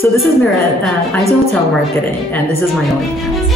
So this is Miret at ISO Hotel Marketing, and this is my OnlyFans.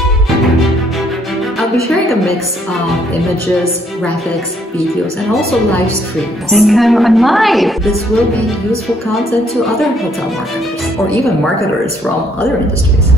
I'll be sharing a mix of images, graphics, videos, and also live streams. I think I'm live. This will be useful content to other hotel marketers, or even marketers from other industries.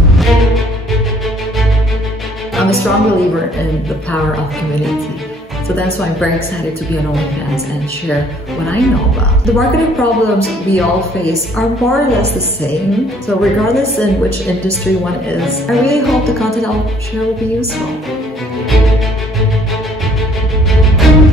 I'm a strong believer in the power of community. So that's why I'm very excited to be on OnlyFans and share what I know about. The marketing problems we all face are more or less the same. So regardless in which industry one is, I really hope the content I'll share will be useful.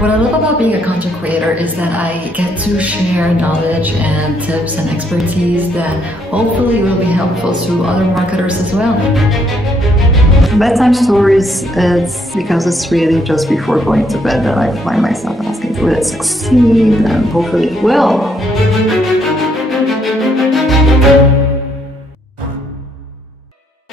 What I love about being a content creator is that I get to share knowledge and tips and expertise that hopefully will be helpful to other marketers as well. Bedtime stories is because it's really just before going to bed that I find myself asking, will it succeed? And hopefully it will.